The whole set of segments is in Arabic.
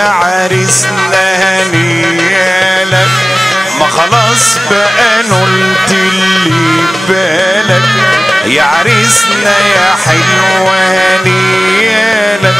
عريسنا هنيالك ما خلاص بقى نلت اللي بالك يا عريسنا يا حلوة هنيالك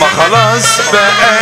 ما خلاص بقى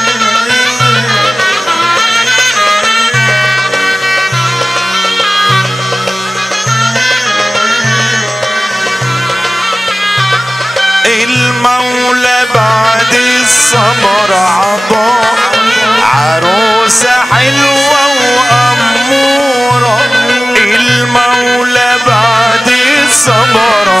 بعد الصبر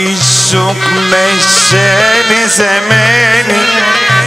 فوق السوق مشاني زماني.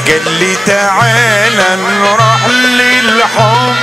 قال لي تعالى نروح للحب.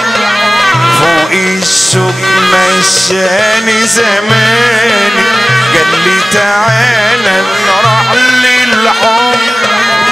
فوق السوق مشاني زماني. قال لي تعالى نروح للحب.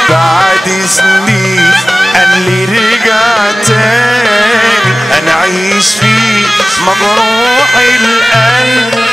بعد سنين قال لي رجع تاني. أنا عايش فيه مجروح القلب.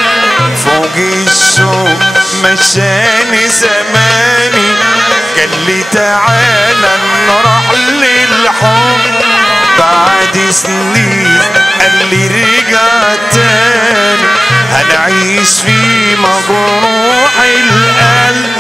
مشاني زماني. قال لي تعالى نروح للحب. بعد سنين قال لي رجع تاني. هنعيش في مجروح القلب.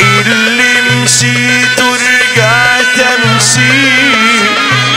اللي مشيت ورجعت امشي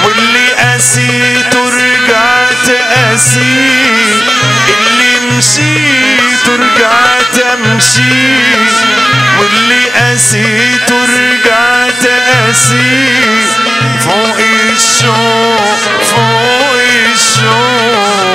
واللي قسيت ورجعت قاسي اللي مشيت أمشي واللي قسيت ورجعت قاسي فوق الشوق فوق الشوق.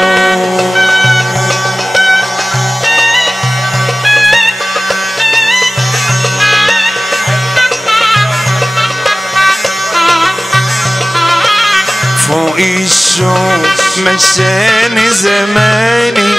فوق الشوق مشاني زماني.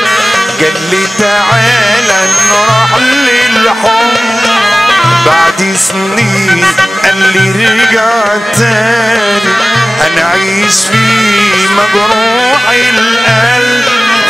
قال لي تعالى نروح للحب بعد سنين قال لي رجع تاني. هنعيش في مجروح القلب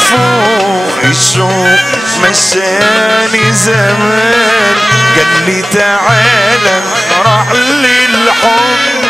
فوق الشوق. مشاني زمان. قال لي تعالى نروح للحب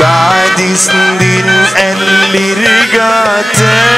بعد سنين قال لي رجع تاني.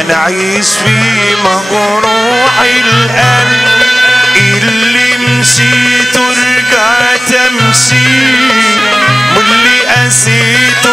هنعيش في مجروح القلب اللي مشيت ورجعت امشي واللي قسيت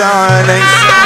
علي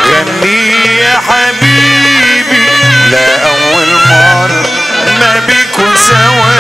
غني يا حبيبي لا أول مرة ما بيكون سوا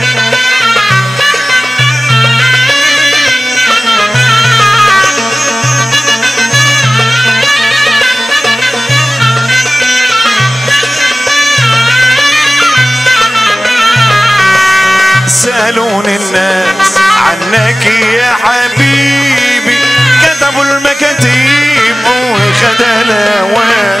سألوني الناس عنك يا حبيبي. كتبوا المكاتيب وخدها الاوان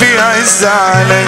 في عز علي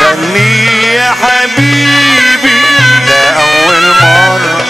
غني يا حبيبي. لا أول مرة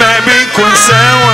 ما بيكون سوا.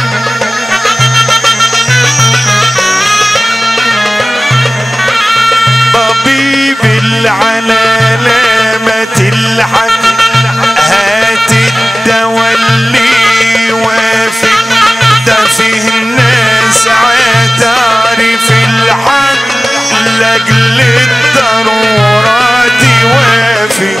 لاجل الضرورات وافق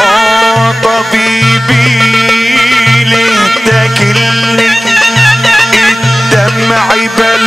آه طبيبي الدمع بل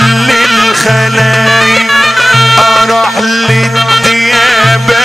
للديابة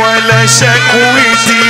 ولا شكوتي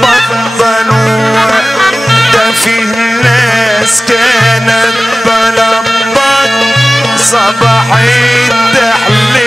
بطلوا ده فيه ناس كانت بلبط صباحت تحلف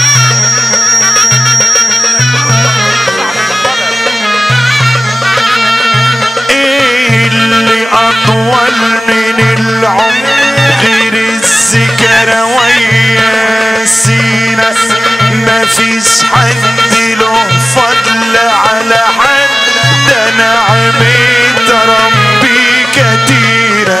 نعمة ربي كتيرة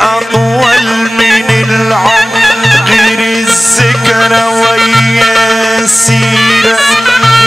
أطول من العمر غير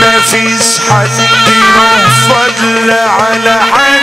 مفيش حد له فضل على حد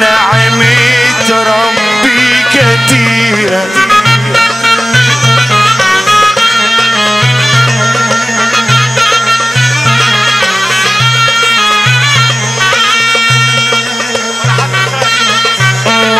نعمة ربي كثيرة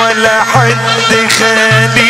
ولا حد خالي.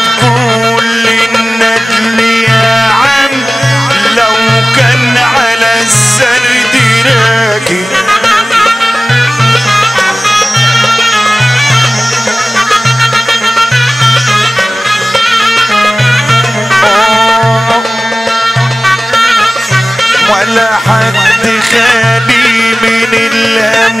ولا حد خالي من الهم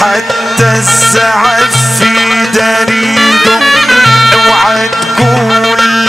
حتى الزعف في دريده اوعى تقول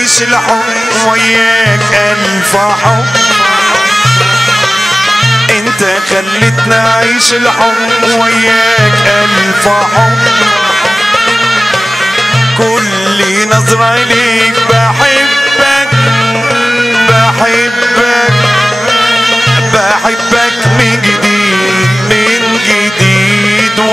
اعيش الحب وياك الف حب أنت خليتني اعيش الحب وياك الف حب كل نظرة ليك بحبك بحبك بحبك من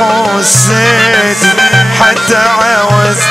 عوزت حتى عوزت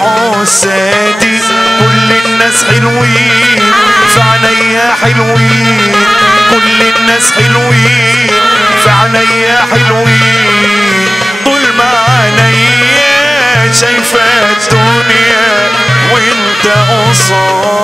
وحسيتي كل الناس حلوين. فعنيا حلوين كل الناس حلوين. فعنيا حلوين. طول ما عليا شايفة الدنيا وانت قصاد.